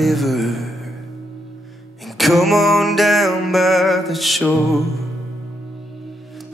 river and come on down by the shore.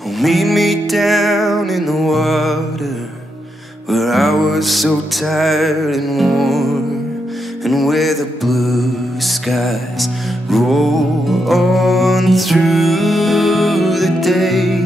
Oh, meet me down in the water where I was so tired and warm, and where the blue skies roll on through the day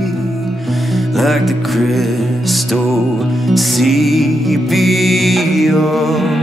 like the crystal sea beyond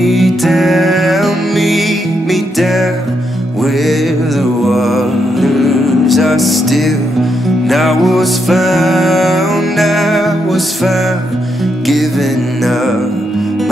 me down, meet me down where the waters are still. And I was found, I was found, giving up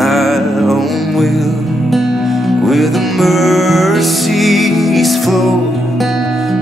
my own will, where the mercies flow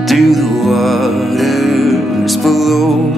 through the waters below,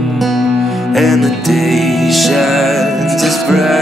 and the day shines as bright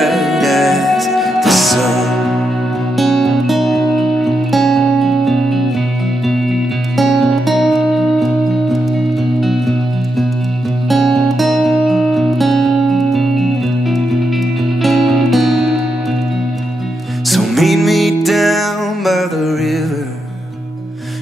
meet me down by the river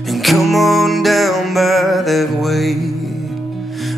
and come on down by that way.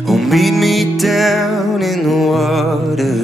Oh, meet me down in the water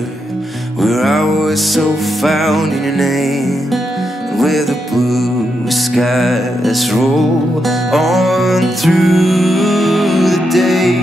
where I was so found in your name, and where the blue skies roll on through the day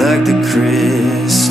like the crystal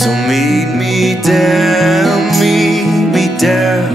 So meet me down, meet me down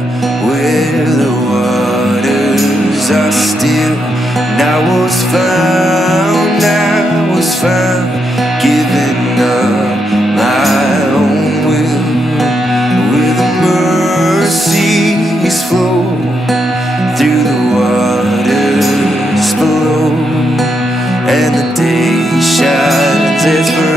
where the waters are still. And I was found,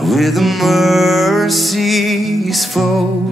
Where the mercies flow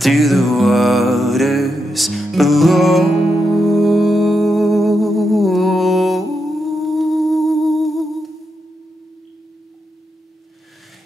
through the waters below.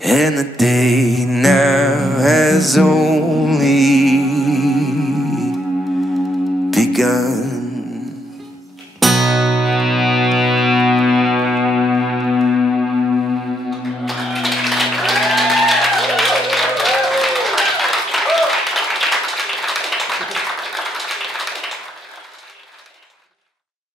And the day now has opened